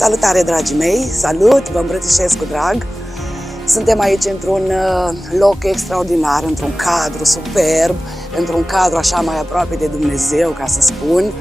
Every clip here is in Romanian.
Salutare, dragii mei! Salut! Vă îmbrățișez cu drag! Suntem aici într-un uh, loc extraordinar, într-un cadru superb, într-un cadru așa mai aproape de Dumnezeu, ca să spun.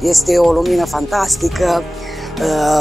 Este o lumină fantastică,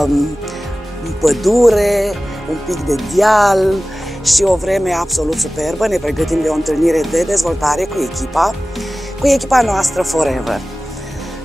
um, pădure, un pic de deal și o vreme absolut superbă. Ne pregătim de o întâlnire de dezvoltare cu echipa, cu echipa noastră Forever.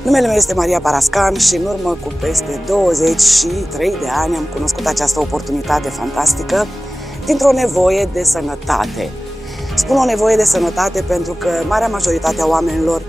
Numele meu este Maria Parascan și în urmă cu peste 23 de ani am cunoscut această oportunitate fantastică dintr-o nevoie de sănătate. Spun o nevoie de sănătate pentru că marea majoritate a oamenilor,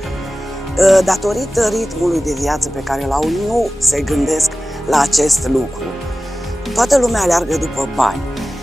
ă, datorită ritmului de viață pe care îl au, nu se gândesc la acest lucru. Toată lumea aleargă după bani.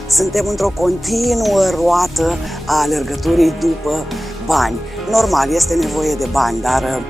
Suntem într-o continuă roată a alergăturii după bani. Normal, este nevoie de bani, dar ă,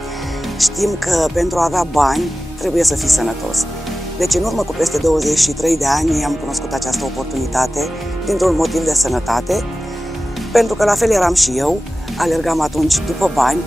Știm că pentru a avea bani trebuie să fii sănătos. Deci în urmă cu peste 23 de ani am cunoscut această oportunitate dintr-un motiv de sănătate, pentru că la fel eram și eu, alergam atunci după bani.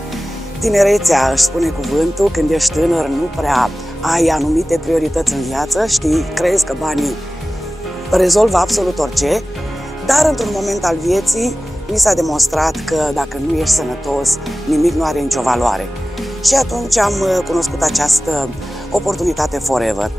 Tinerețea, își spune cuvântul, când ești tânăr nu prea ai anumite priorități în viață, știi, crezi că banii rezolvă absolut orice, dar într-un moment al vieții mi s-a demonstrat că dacă nu ești sănătos, nimic nu are nicio valoare. Și atunci am uh, cunoscut această oportunitate Forever.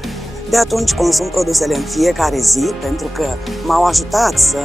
De atunci consum produsele în fiecare zi pentru că m-au ajutat să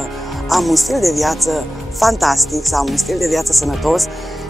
am un stil de viață fantastic, să am un stil de viață sănătos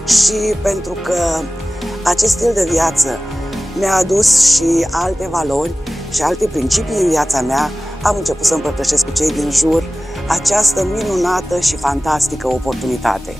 și pentru că acest stil de viață mi-a adus și alte valori și alte principii în viața mea, am început să împărtășesc cu cei din jur această minunată și fantastică oportunitate.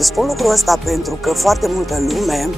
Spun lucrul ăsta pentru că foarte multă lume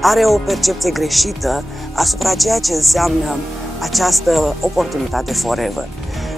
are o percepție greșită asupra ceea ce înseamnă această oportunitate forever.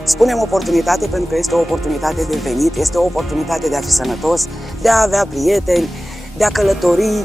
Spunem oportunitate pentru că este o oportunitate de venit, este o oportunitate de a fi sănătos, de a avea prieteni, de a călători,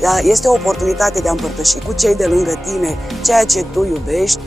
da, este o oportunitate de a împărtăși cu cei de lângă tine ceea ce tu iubești.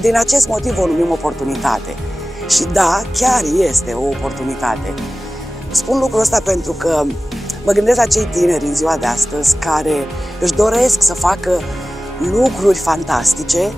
Din acest motiv o numim oportunitate. Și da, chiar este o oportunitate. Spun lucrul ăsta pentru că mă gândesc la cei tineri în ziua de astăzi care își doresc să facă lucruri fantastice,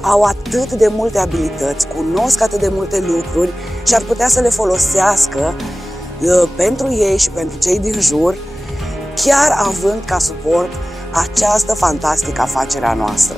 au atât de multe abilități, cunosc atât de multe lucruri și ar putea să le folosească uh, pentru ei și pentru cei din jur, chiar având ca suport această fantastică afacere a noastră.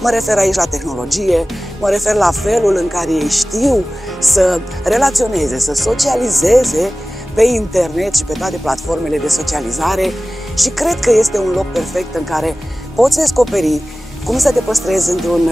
Mă refer aici la tehnologie, mă refer la felul în care ei știu să relaționeze, să socializeze pe internet și pe toate platformele de socializare și cred că este un loc perfect în care poți descoperi cum să te păstrezi într-un,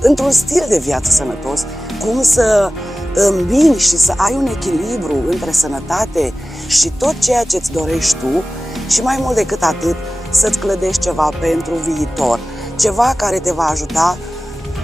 într-un stil de viață sănătos, cum să îmbini și să ai un echilibru între sănătate și tot ceea ce îți dorești tu și mai mult decât atât să-ți clădești ceva pentru viitor, ceva care te va ajuta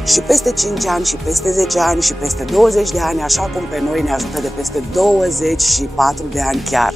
și peste 5 ani, și peste 10 ani, și peste 20 de ani, așa cum pe noi ne ajută de peste 24 de ani chiar.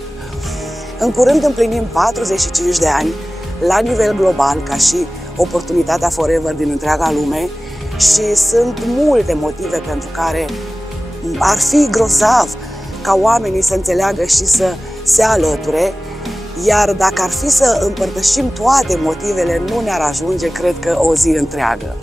În curând împlinim 45 de ani la nivel global, ca și oportunitatea Forever din întreaga lume și sunt multe motive pentru care ar fi grozav ca oamenii să înțeleagă și să se alăture, iar dacă ar fi să împărtășim toate motivele, nu ne-ar ajunge, cred că, o zi întreagă.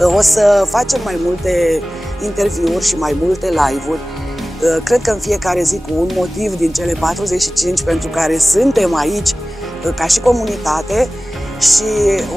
O să facem mai multe interviuri și mai multe live-uri. Uh, cred că în fiecare zi cu un motiv din cele 45 pentru care suntem aici uh, ca și comunitate și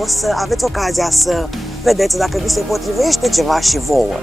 o să aveți ocazia să vedeți dacă vi se potrivește ceva și vouă.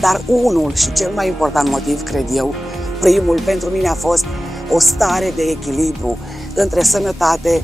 Dar unul și cel mai important motiv, cred eu, primul pentru mine a fost o stare de echilibru între sănătate,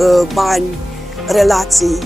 uh, bani, relații,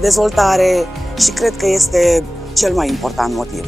dezvoltare, și cred că este cel mai important motiv.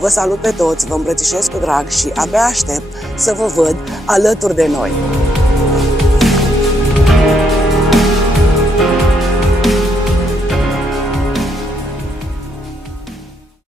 Vă salut pe toți, vă îmbrățișez cu drag și abia aștept să vă văd alături de noi.